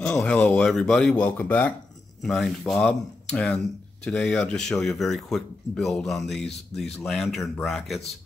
Oh, hello everybody. Welcome back. My name's Bob, and today I'll just show you a very quick build on these these lantern brackets.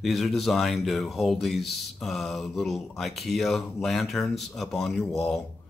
These are designed to hold these uh, little IKEA lanterns up on your wall.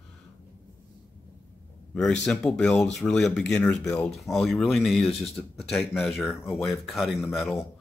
Very simple build. It's really a beginner's build. All you really need is just a, a tape measure, a way of cutting the metal,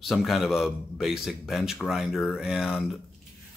some kind of a basic bench grinder, and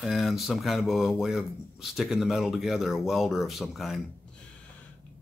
and some kind of a way of sticking the metal together, a welder of some kind.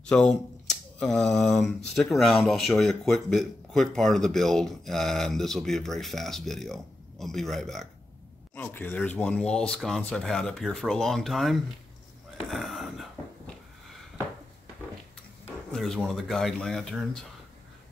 So um, stick around. I'll show you a quick bit, quick part of the build, and this will be a very fast video. I'll be right back. Okay, there's one wall sconce I've had up here for a long time. And there's one of the guide lanterns.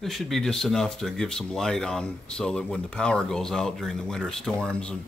This should be just enough to give some light on so that when the power goes out during the winter storms and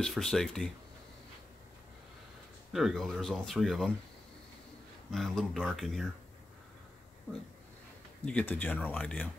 just for safety. There we go, there's all three of them. a little dark in here. But you get the general idea.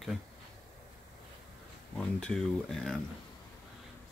Okay. One, two, and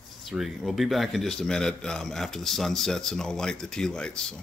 three. We'll be back in just a minute um, after the sun sets and I'll light the tea lights. So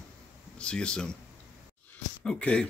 see you soon. Okay,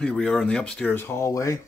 here we are in the upstairs hallway.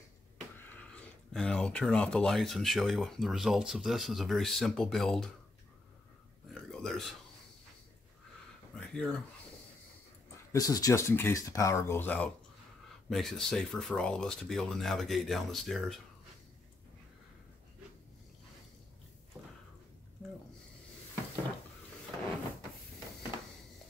And I'll turn off the lights and show you the results of this. It's a very simple build. There we go. There's right here. This is just in case the power goes out. Makes it safer for all of us to be able to navigate down the stairs.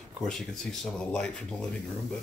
Of course, you can see some of the light from the living room, but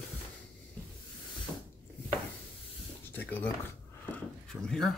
let's take a look from here.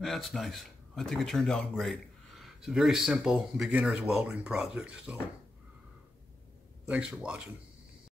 That's nice. I think it turned out great. It's a very simple beginner's welding project. So thanks for watching.